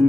Hi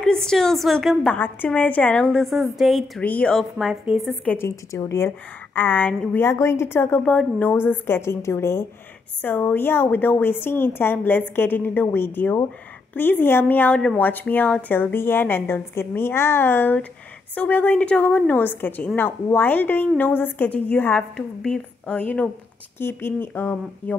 crystals, welcome back to my channel. This is day 3 of my face sketching tutorial and we are going to talk about nose sketching today. So yeah, without wasting any time, let's get into the video. Please hear me out and watch me out till the end and don't skip me out. So we are going to talk about nose sketching. Now, while doing nose sketching, you have to be, uh, you know, keep in um, your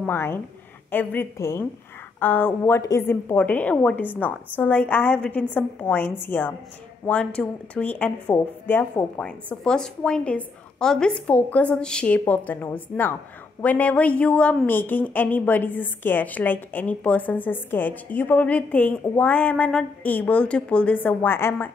mind everything uh, what is important and what is not. So like i have written some points here. One two three and four. There are four points. So first point is always focus on the shape of the nose. Now whenever you are making anybody's sketch like any person's sketch you probably think why am i not able to pull this or why am i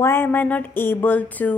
why am i not able to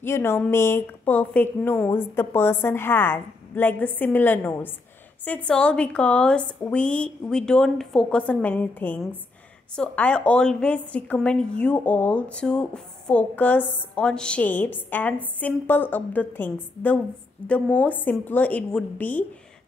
you know make perfect nose the person had like the similar nose? So it's all because we we don't focus on many things. So i always recommend you all to focus on shapes and simple of the things. The the more simpler it would be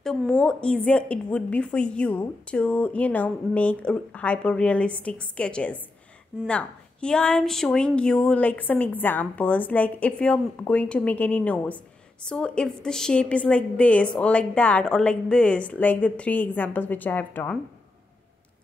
the more easier it would be for you to you know make hyper realistic sketches. Now here i am showing you like some examples like if you're going to make any nose. So if the shape is like this or like that or like this like the three examples which i have drawn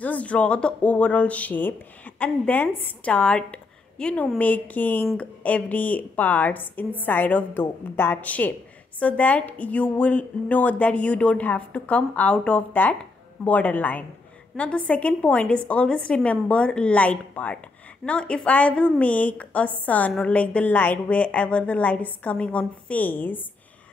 just draw the overall shape and then start you know making every parts inside of the, that shape. So that you will know that you don't have to come out of that borderline. Now the second point is always remember light part now if i will make a sun or like the light wherever the light is coming on face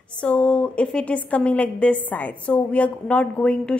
so if it is coming like this side so we are not going to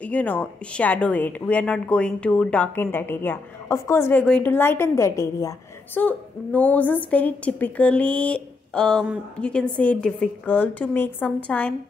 you know shadow it. We are not going to darken that area. Of course we are going to lighten that area. So nose is very typically um, you can say difficult to make sometime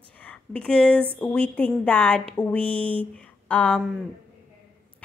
because we think that we um,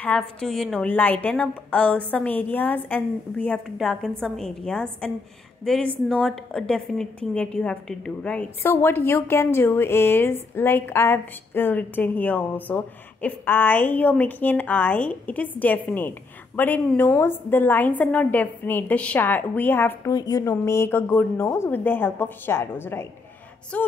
have to you know lighten up uh, some areas and we have to darken some areas and there is not a definite thing that you have to do right? So what you can do is like i have uh, written here also if i you're making an eye it is definite. But in nose the lines are not definite. The shad we have to you know make a good nose with the help of shadows right? So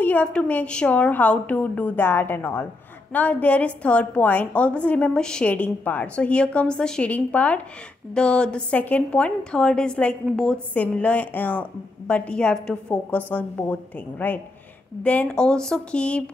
you have to make sure how to do that and all now there is third point. Always remember shading part. So here comes the shading part. The the second point third is like both similar uh, but you have to focus on both thing right? Then also keep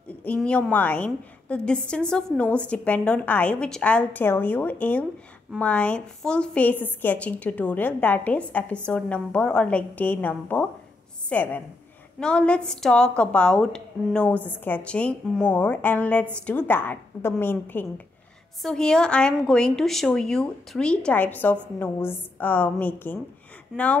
in your mind the distance of nose depend on eye which i'll tell you in my full face sketching tutorial. That is episode number or like day number 7 now let's talk about nose sketching more and let's do that, the main thing. So here I am going to show you three types of nose uh, making. Now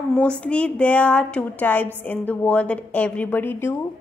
mostly there are two types in the world that everybody do.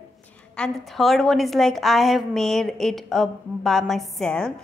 And the third one is like I have made it up by myself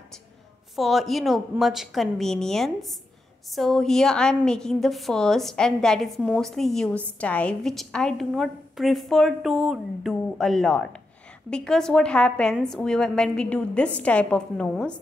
for you know much convenience so here i am making the first and that is mostly used type which i do not prefer to do a lot. Because what happens we when we do this type of nose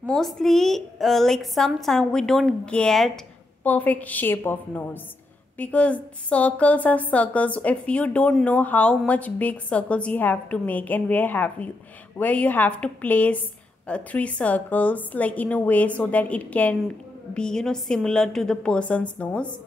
mostly uh, like sometimes we don't get perfect shape of nose. Because circles are circles. If you don't know how much big circles you have to make and where have you where you have to place uh, three circles like in a way so that it can be you know similar to the person's nose.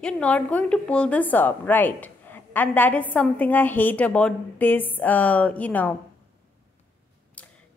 You're not going to pull this up right? And that is something i hate about this uh, you know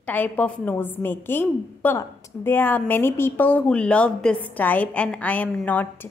type of nose making. But there are many people who love this type and i am not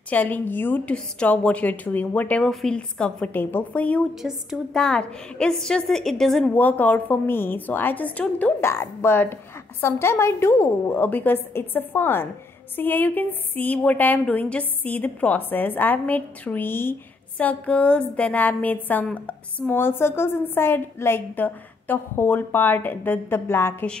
telling you to stop what you're doing. Whatever feels comfortable for you just do that. It's just it doesn't work out for me so i just don't do that. But sometimes i do uh, because it's a fun. So here you can see what i am doing. Just see the process. I have made three circles then i made some small circles inside like the the whole part the the blackish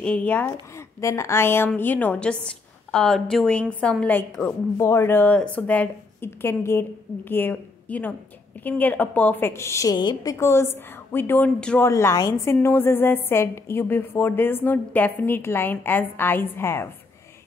area. Then i am you know just uh, doing some like uh, border so that it can get give you know it can get a perfect shape because we don't draw lines in nose as i said you before. There is no definite line as eyes have.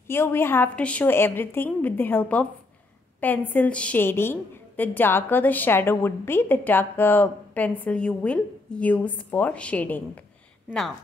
Here we have to show everything with the help of pencil shading. The darker the shadow would be the darker pencil you will use for shading. Now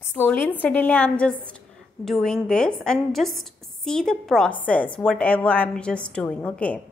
slowly and steadily i'm just doing this and just see the process whatever i'm just doing okay?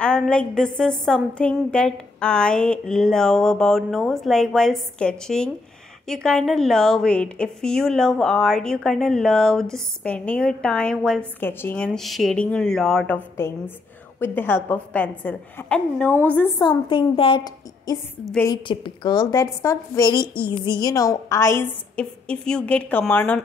And like this is something that i love about nose. Like while sketching you kind of love it. If you love art you kind of love just spending your time while sketching and shading a lot of things with the help of pencil. And nose is something that is very typical. That's not very easy. You know eyes if if you get command on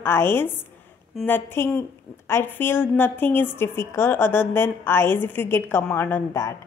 eyes nothing i feel nothing is difficult other than eyes if you get command on that.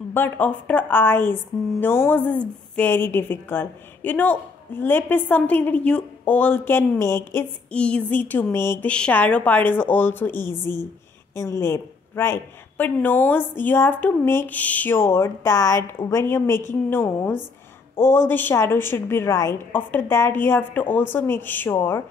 But after eyes nose is very difficult. You know lip is something that you all can make. It's easy to make. The shadow part is also easy in lip right? But nose you have to make sure that when you're making nose all the shadow should be right. After that you have to also make sure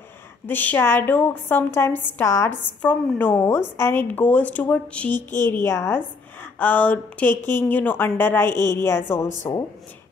the shadow sometimes starts from nose and it goes toward cheek areas uh, taking you know under eye areas also.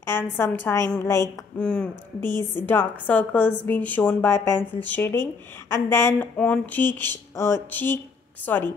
And sometimes like mm, these dark circles being shown by pencil shading. And then on cheek uh, cheek sorry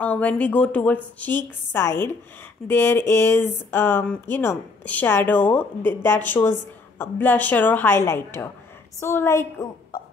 uh, when we go towards cheek side there is um, you know shadow th- that shows blusher or highlighter so like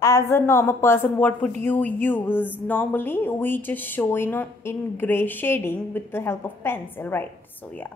as a normal person what would you use? Normally we just show in know in gray shading with the help of pencil right? So yeah.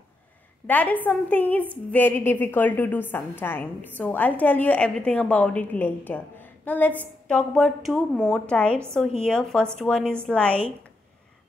That is something is very difficult to do sometimes so i'll tell you everything about it later. Now let's talk about two more types. So here first one is like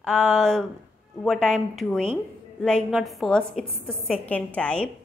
uh, what i'm doing. Like not first it's the second type.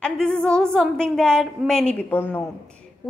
And this is also something that many people know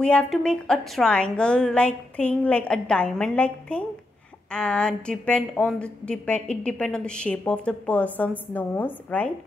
we have to make a triangle like thing like a diamond like thing and depend on the depend it depend on the shape of the person's nose right?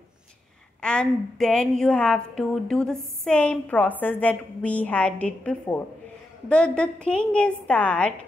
And then you have to do the same process that we had did before. The the thing is that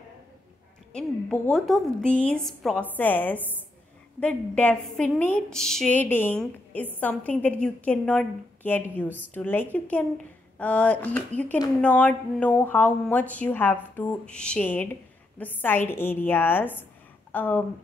in both of these process the definite shading is something that you cannot get used to. Like you can uh, you, you cannot know how much you have to shade the side areas. Um,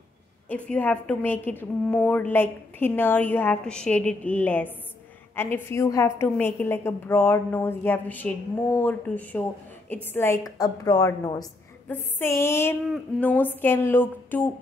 if you have to make it more like thinner you have to shade it less. And if you have to make it like a broad nose you have to shade more to show it's like a broad nose. The same nose can look too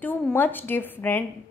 too much different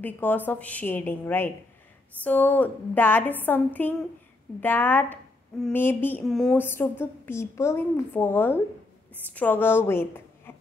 because of shading right? So that is something that maybe most of the people involved struggle with.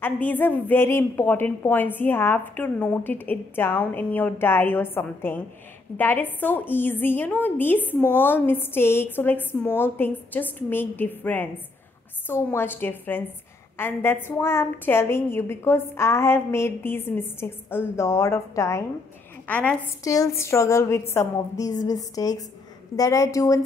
And these are very important points. You have to note it, it down in your diary or something. That is so easy. You know these small mistakes or like small things just make difference. So much difference. And that's why i'm telling you because i have made these mistakes a lot of time. And i still struggle with some of these mistakes that I do, and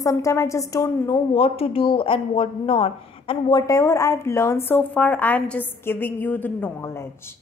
sometimes I just don't know what to do and what not. And whatever I've learned so far, I'm just giving you the knowledge.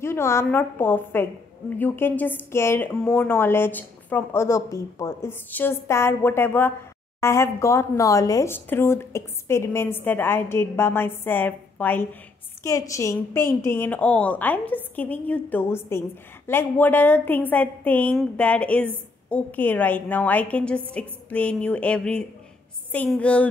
You know, I'm not perfect. You can just get more knowledge from other people. It's just that whatever I have got knowledge through experiments that I did by myself while sketching, painting, and all. I'm just giving you those things. Like, what are the things I think that is okay right now. I can just explain you every single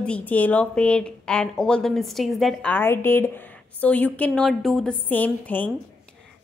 detail of it and all the mistakes that i did. So you cannot do the same thing.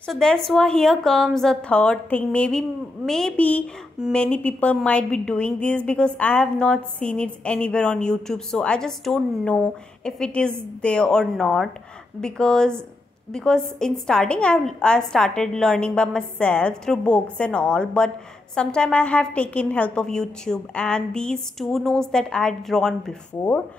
So that's why here comes the third thing. Maybe maybe many people might be doing this because i have not seen it anywhere on youtube. So i just don't know if it is there or not because because in starting I've I started learning by myself through books and all but sometime I have taken help of YouTube and these two notes that I had drawn before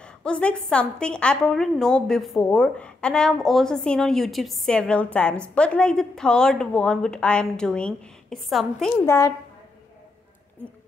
was like something I probably know before and I have also seen on YouTube several times but like the third one which I am doing is something that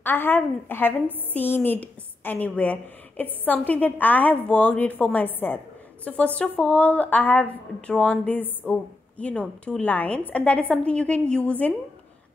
I have haven't seen it anywhere. It's something that I have worked it for myself. So first of all, I have drawn this, oh, you know, two lines, and that is something you can use in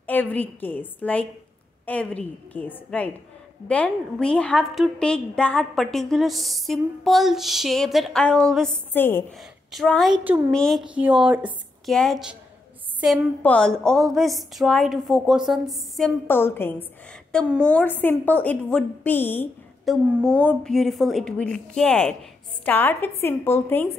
every case, like every case, right? Then we have to take that particular simple shape that I always say. Try to make your sketch simple always try to focus on simple things the more simple it would be the more beautiful it will get. Start with simple things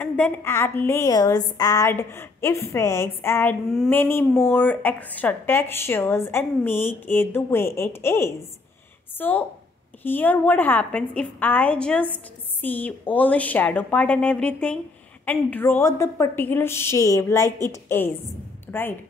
and then add layers add effects add many more extra textures and make it the way it is. So here what happens if i just see all the shadow part and everything and draw the particular shape like it is right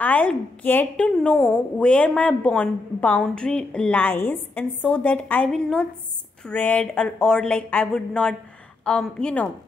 i'll get to know where my bond boundary lies and so that i will not spread or, or like i would not um you know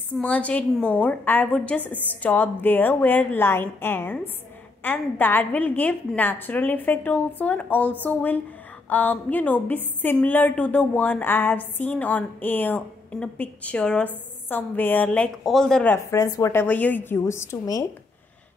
smudge it more. I would just stop there where line ends and that will give natural effect also and also will um, you know be similar to the one i have seen on a in a picture or somewhere like all the reference whatever you use to make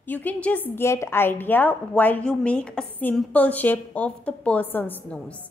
you can just get idea while you make a simple shape of the person's nose.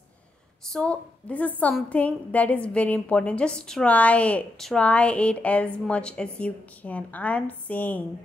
So this is something that is very important. Just try try it as much as you can. I am saying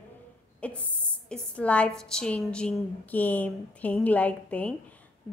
it's it's life changing game thing like thing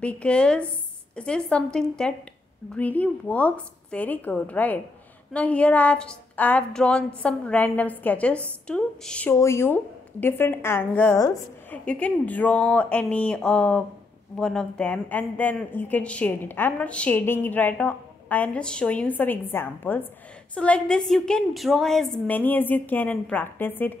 because it is something that really works very good right? Now here i have i have drawn some random sketches to show you different angles you can draw any uh, one of them and then you can shade it. I'm not shading it right now. I am just showing you some examples. So like this you can draw as many as you can and practice it.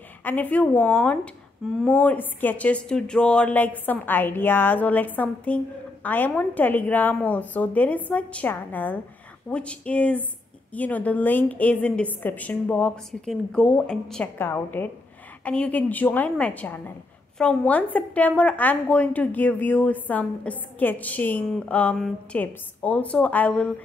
And if you want more sketches to draw like some ideas or like something i am on telegram also. There is my channel which is you know the link is in description box. You can go and check out it and you can join my channel. From 1 september i'm going to give you some sketching um, tips. Also i will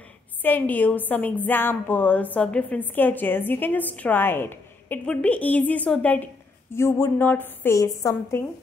send you some examples of different sketches. You can just try it. It would be easy so that you would not face something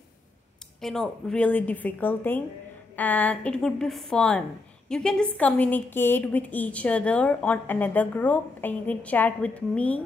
you know really difficult thing and it would be fun. You can just communicate with each other on another group and you can chat with me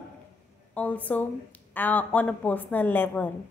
also uh, on a personal level.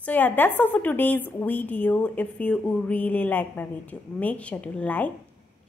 So yeah that's all for today's video. If you really like my video make sure to like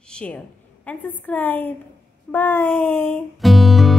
share and subscribe. Bye